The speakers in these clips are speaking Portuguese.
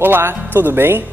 Olá, tudo bem?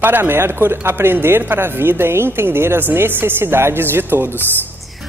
Para a Mercur, aprender para a vida é entender as necessidades de todos.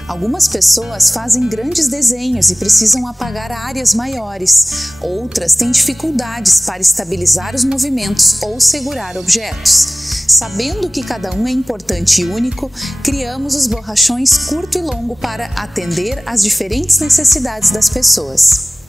Algumas pessoas fazem grandes desenhos e precisam apagar áreas maiores. Outras têm dificuldades para estabilizar os movimentos ou segurar objetos. Sabendo que cada um é importante e único, criamos os borrachões curto e longo para atender às diferentes necessidades das pessoas.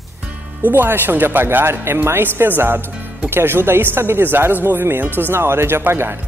O borrachão de apagar é mais pesado, que ajuda a estabilizar os movimentos na hora de apagar.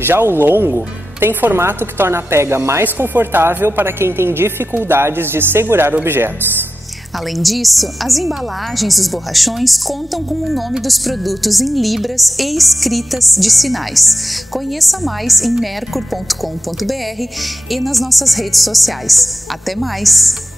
Já o longo tem formato que torna a pega mais confortável para quem tem dificuldades de segurar objetos. Além disso, as embalagens dos borrachões contam com o nome dos produtos em libras e escritas de sinais. Conheça mais em mercur.com.br e nas nossas redes sociais. Até mais!